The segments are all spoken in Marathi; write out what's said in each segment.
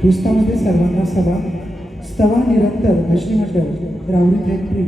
ख्रिस्तामध्ये सर्वांना सभा स्तवा निरंतर भजनी मंडळ रावरी फॅक्टरी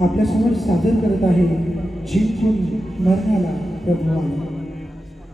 आपल्यासमोर सादर करत आहे जिंकून मरणाला प्रभू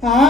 आ,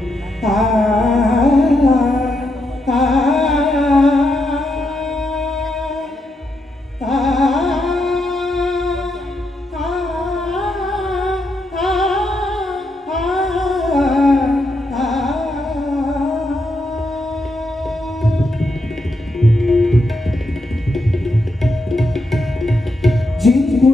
Ah, ah, ah.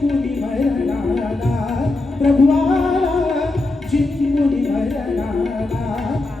जिंकुनी मरणाला प्रभुआला जिंकुनी मरणाला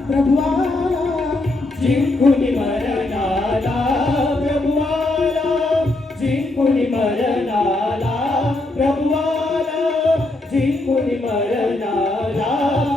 प्रभुआला जिंकुनी मरणाला प्रभुवाला जिंकुनी मरणाला प्रभुवाला जिंकुनी मरणाला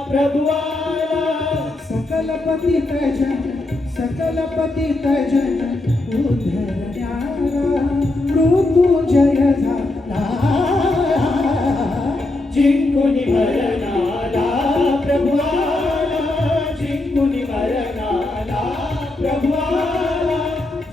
प्रभुवाला सकलपती तजन सकलपती तजन उद्धरण्याला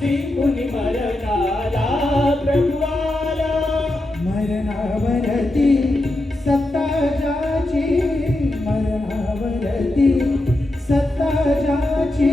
जिंकुनी मरणाला प्रभुवाला. मरणावरती सत्ता जाची मरणावरती सत्ता जाची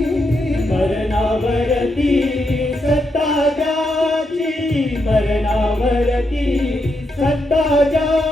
मरणावरती सत्ता ज्याची मरणावरती सत्ता ज्याची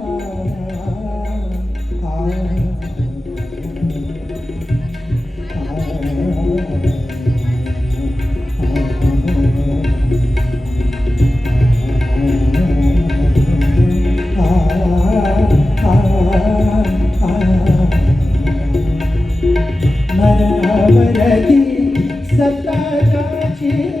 सत्ता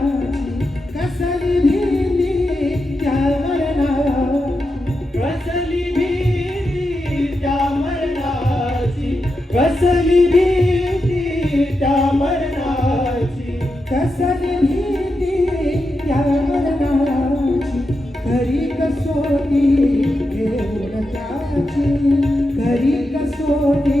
कसोटी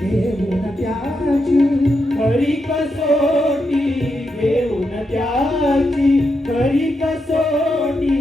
घेऊन त्याची खरी कसोटी घेऊन त्याची खरी कसोटी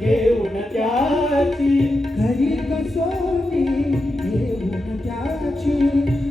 घेऊन त्याची खरी कसोटी घेऊन त्याची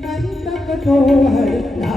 अंतक तो हरला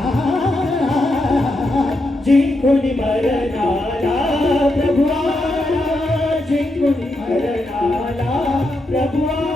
जिंकुनी मरणाला प्रभुवाला जिंकुनी मरणाला प्रभुवाला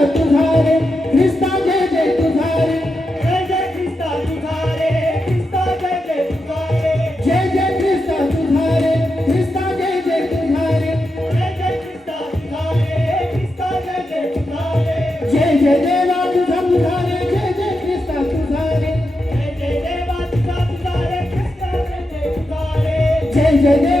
teyzenin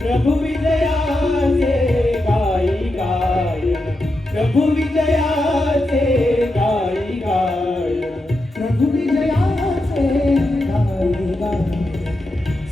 प्रभु विजयाचे गाई गाय. प्रभु विजयाचे गाई गाय. प्रभु विजयाचे गाई गाय.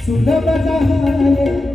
सुलभ झाले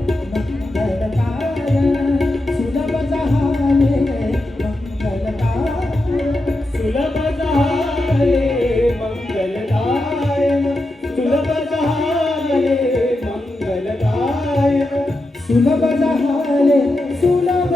सुलभ झाले सुलभ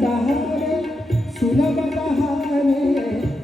झाले सुलभ झाले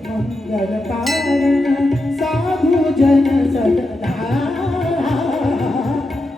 मंगल कारण साधू जन सदा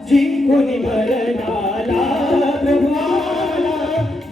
जिंकून मरणाला प्रभुला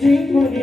जिंकून